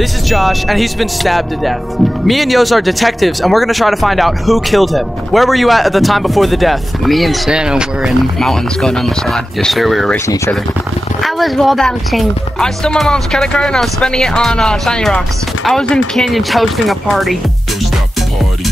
This is Josh, and he's been stabbed to death. Me and Yos are detectives, and we're gonna try to find out who killed him. Where were you at at the time before the death? Me and Santa were in mountains going down the slide. Yes, sir. We were racing each other. I was wall bouncing. I stole my mom's credit card and I was spending it on uh, shiny rocks. I was in Canyons hosting a party. Don't stop the party.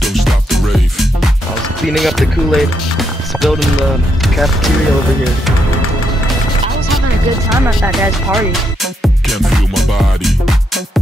Don't stop the rave. I was cleaning up the Kool-Aid, spilled in the cafeteria over here. I was having a good time at that guy's party. Can't feel my body,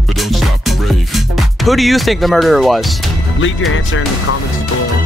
but don't stop the rave. Who do you think the murderer was? Leave your answer in the comments below.